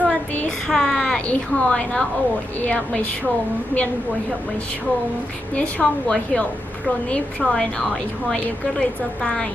สวัสดีค่ะ อีฮอยนะโอเอียไม่ชง เมียนบัวเหี่ยวไม่ชงเนี่ยช่องบัวเหี่ยวโปรนี่พลอยนะอ๋ออีฮอยเอียก็เลยจะตาย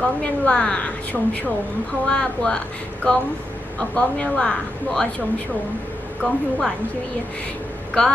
ก็เมียนว่าชงชง เพราะว่าบัวก้องเอาก็เมียนว่าบัวชงชงก้องหิวหวานหิวเอียก็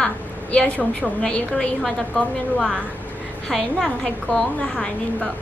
เอียชงชงไงเอียก็เลยอีฮอยแต่ก็เมียนว่าหายหนังหายก้องนะหายนินแบบ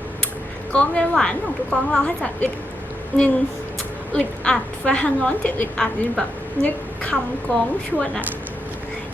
ก็เมียนหวานของทุกก้องเราให้จากอึดนิน อึดอัดแฟนน้อนจะอึดอัดแบบ นึกคำก้องชวนอะ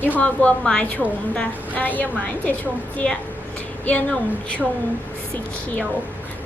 อีฮอบัวหมายชงตาอะเอียหมายจะชงเจียเอียหนุ่งชงสีเขียว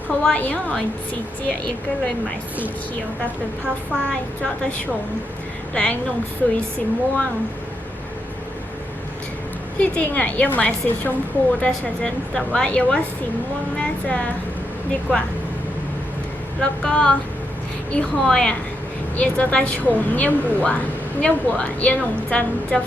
เพราะว่าเอียหน่อยสีเจียเอียก็เลยหมายสีเขียวแต่เป็นผ้าฝ้ายเจาะตะชงและไอ้หนุ่งสุยสีม่วง ที่จริงอะเอียหมายสีชมพูแต่ฉันแต่ว่าเอียว่าสีม่วงน่าจะดีกว่า แล้วก็ อีฮอยอะ也จะ在ชงเนี่ยบัวเนี่ยบัวเยหนงจันจะ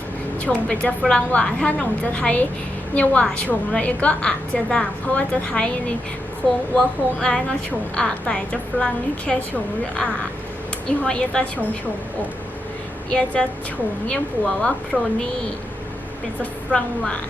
ชงไปจะฝรั่งหวานถ้าหนงจะไทยเนี่ยหวาชงแล้วเอก็อาจจะด่างเพราะว่าจะไทยนี่โค้งว่าโค้งร้ายเนาะชงอาแต่จะฝรั่งนี่แค่ชงหรืออาอีฮอยเอจะชงชงอกเอจะชงเนี่ยบัวว่าโพรนี่เป็นจะฝรั่งหวาน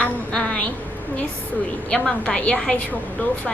อันอาย เนี่ยสวยเอมังกะเอให้ชงดูไฟ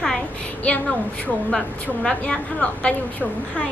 หายเอียหน่งชงแบบชงรับญาติทะเลาะกันอยู่ชงให้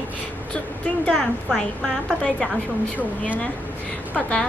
จุดจริงจังไฟมาปะตาจะเอาชงชงเนี่ยนะปะตา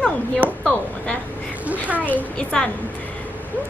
หน่งเหี้ยวโตจ้ะให้อีจัน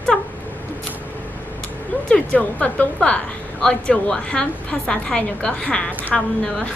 จำจู่จู่ปะตุ้ปะออจูอะห้ามภาษาไทยหนูก็หาทำนะวะ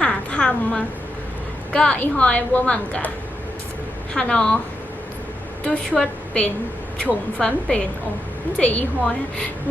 หาทำอะก็อีฮอยบัวมังกะฮานอ ตู้ชวดเป็นชงฟันเป็นโอ้มันจะอีหอย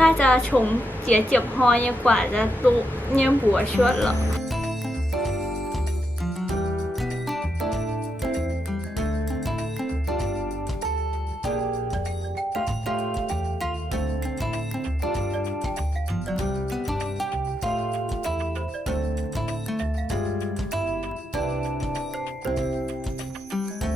น่าจะชงเจียจบหอยกว่าจะตเนี่ยบัวชวด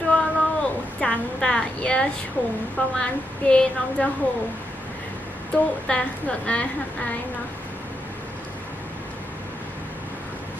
ตัวโลจังตะเยอะชงประมาณเปน้องจะโหตุแต่หลดนายหันอายเนาะ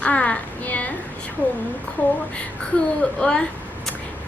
อะเนี่ยชงโคคือว่า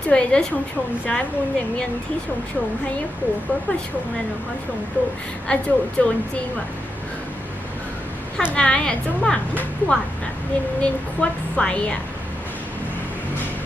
จุ๋ยจะชงชงจ้ายมูลอย่างเมียนที่ชงชงให้ยี่หูก็ก็ชงเลยหนูเขาชงตุอะจุโจนจริงว่ะท่านอายอะจุ๋หมังหวัดอะนินนินควดไฟอะ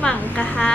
หมังกะฮะ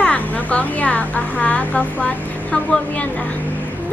ด่างแล้วก็อยากกะฮะกะฟัดทำบัวเมียนอะ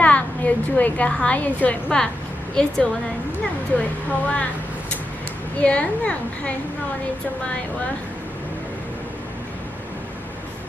ด่างอย่าจุยกะฮะอย่าจุยบะอย่าจูนะหนังจุยเพราะว่าเยอะหนังไทยนอนนี่จะไม่ว่า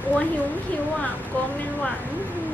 อัวหิวหิวอะก็เมียนหวาน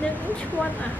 นึกชวนอะ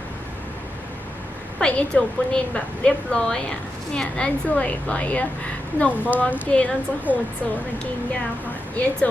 ไปยาจูปุนินแบบเรียบร้อยอะ เนี่ยนั่นจุยก็เยอะหนุ่มประมาณเกนั่นจะโหดโจนะกินยาวค่ะเยโจ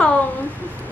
ตรง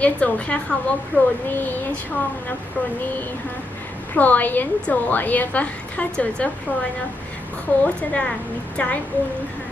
ยายโจแค่คำว่าโพรนี่ช่องนะโพรนี่ฮะพลอยยันโจเยอะก็ถ้าโจจะพลอยนะโคจะด่างมีใจายอุ่นค่ะ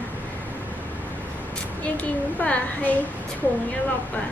ยายกินป่ะให้ชงยหรอป่ะ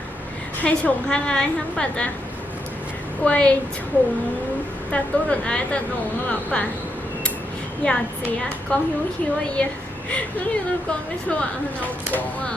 ให้ชงข้างไอ้ทั้งป่ะจ้ะ กล้วยชงตาตู้หรือไอ้ตาหนงหรอปะอยากเสียกองหิวหิวอะเยอะนี่คือกองไม่สว่างเรากองอะ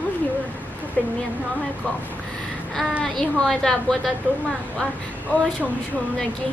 ไม่หิวเลยถ้าเป็นเมียนเขาให้กรอกอ่าอีฮอยจะบัวตะตุ้มังว่า โอ้ชงชงเนี่ยกิน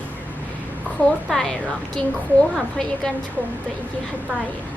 โคไตหรอกินโคค่ะเพราะอีกันชงแต่อีกินให้ไตอะ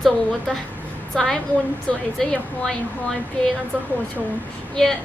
โจตายมุนสวยจะ อย่าหอยหอยเปียเราจะโหชง เยอะ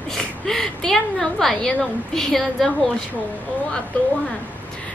เตี้ยนทั้งฝ่ายเยอะหลงเปียเราจะโหชง โอ้อัตู้ค่ะ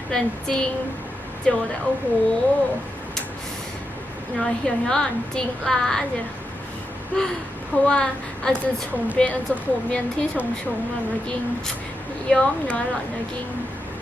หลันจริง โจแต่โอ้โห 原来有人进啦就，เพราะว่าอาจจะชงเป็นอาจจะโหเมียนที่ชงชงหล่อนกินย้อมน้อยหล่อนกิน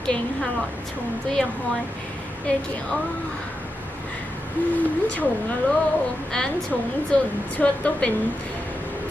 เก่งฮะหล่อนชงตัวอย่างหอยอยากกินอ๋อ อืมชงอะโลอันชงจุนชุดต้องเป็น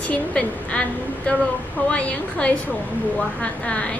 ชิ้นเป็นอันก็โลกเพราะว่ายังเคยชงบัวฮะนาย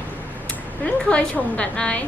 ยังเคยชงกับนาย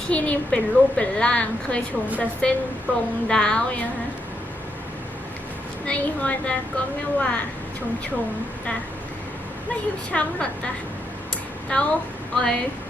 ที่นี่เป็นรูปเป็นร่าง เคยชงแต่เส้นตรงดาวอย่างฮะในฮอยตาก็ไม่ว่าชงชงๆตาไม่หิวช้ำหรอกตาแล้วออยออย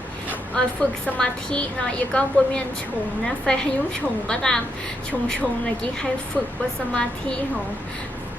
ฝึกสมาธิเนาะอีกก็บนเมียนชงนะไฟให้ยุ่งชงก็ตามชงชงๆนะกี้ให้ฝึกบนสมาธิของ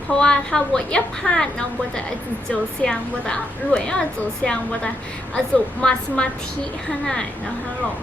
เพราะว่าถ้า我一怕呢我的一直走向我的累要走向我的啊走มาสมาธิขนาดนะคะหรอ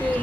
จริง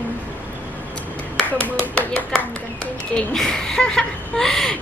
สมือกิจกันกันจริงเก่ง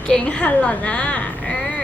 เก่งฮันหรอนะเออ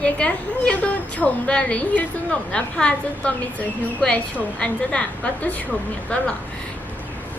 也跟要都穷的人要都弄的怕就当面就很怪穷，按着的ก็都穷有的了。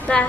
แต่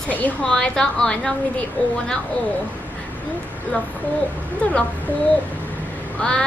ใช้อีหอยต้องอ่อยน้องวิดีโอนะโอ้หลอกคู่ต้องหลอกคู่ว่า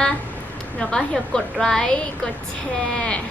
แล้วก็อย่ากดไลค์กดแชร์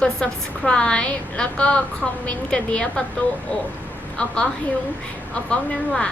กด subscribe แล้วก็คอมเมนต์กระเดียประตูโอกเอาก็หิวเอาก็เมียนว่า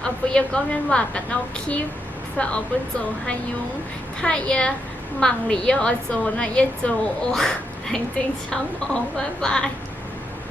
เอาไปยก็เมียนว่ากับเอาคลิป ฝากเอกไปโจให้ยุงถ้าเยอะมังห